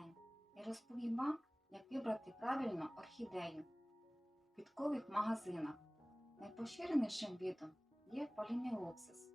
день я розповім вам, як вибрати правильно орхідею в квіткових магазинах. Найпоширенішим видом є полінеопсис.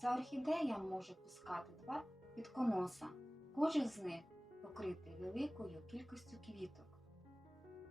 Ця орхідея може пускати два квітконоса, кожен з них покритий великою кількістю квіток.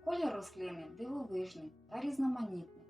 Колір рослини дивовижний та різноманітний.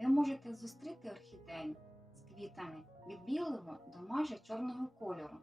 Ви можете зустріти орхідею з квітами від білого до майже чорного кольору.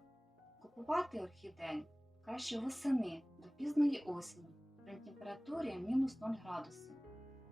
Купувати орхідею краще восени до пізної осені при температурі мінус 0 градусів,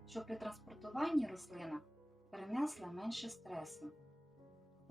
щоб при транспортуванні рослина перенесла менше стресу.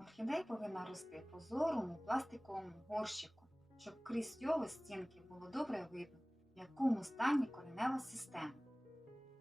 Орхідея повинна рости в прозорому пластиковому горщику, щоб крізь його стінки було добре видно, в якому стані коренева система.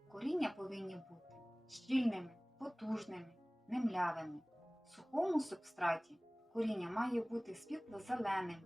Коріння повинні бути щільними, потужними, немлявими. В сухому субстраті коріння має бути світло-зеленим,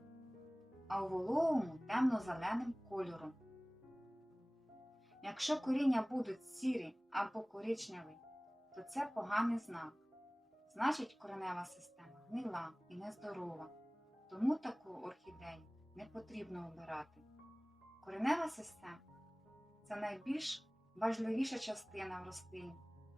а у вологому темно-зеленим кольором. Якщо коріння будуть сірі або коричневі, то це поганий знак. Значить, коренева система гнила і нездорова, тому таку орхідею не потрібно обирати. Коренева система це найбільш важливіша частина в рослині,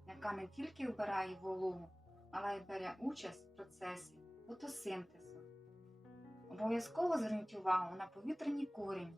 яка не тільки вбирає вологу, але й бере участь в процесі фотосинтезу. Обов'язково зверніть увагу на повітряні корені.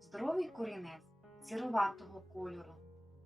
Здоровий корінець сіроватого кольору,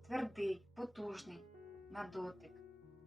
твердий, потужний на дотик.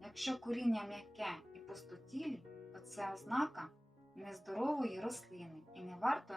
Якщо коріння м'яке і пустотілі, то це ознака нездорової рослини і не варто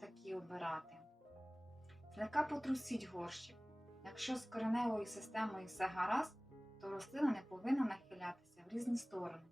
такі обирати. Злегка потрусіть горщик. Якщо з кореневою системою все гаразд, то рослина не повинна нахилятися в різні сторони.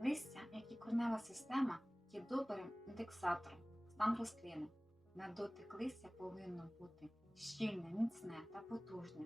Листя, як і коренева система, є добрим індексатором стан рослини. На дотик листя повинно бути щільне, міцне та потужне,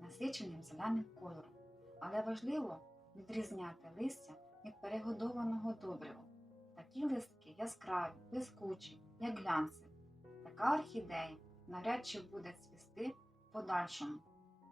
насиченим зеленим кольором. Але важливо відрізняти листя від перегодованого добрива. Такі листки яскраві, блискучі, як глянцеві. Така орхідея навряд чи буде цвісти в подальшому,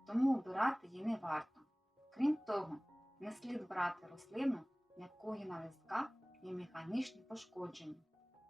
тому обирати її не варто. Крім того, не слід брати рослину, якої на листках є механічні пошкодження.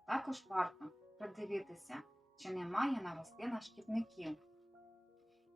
Також варто придивитися, чи немає на рослинах шкідників.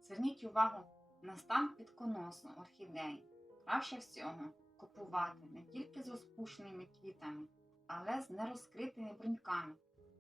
Зверніть увагу на стан підконосу орхідеї. Краще всього купувати не тільки з розпущеними квітами, але з нерозкритими бруньками,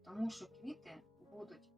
тому що квіти будуть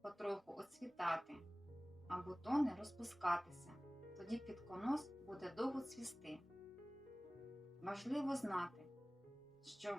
потроху оцвітати, а бутони розпускатися. Тоді підконос буде довго цвісти. Важливо знати, що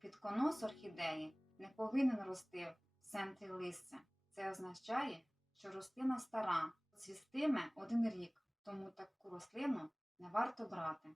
підконос орхідеї не повинен рости в центрі листя. Це означає, що рослина стара, цвістиме один рік, тому таку рослину не варто брати.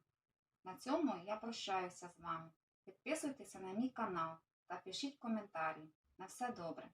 На цьому я прощаюся з вами. Підписуйтеся на мій канал та пишіть коментарі. На все добре!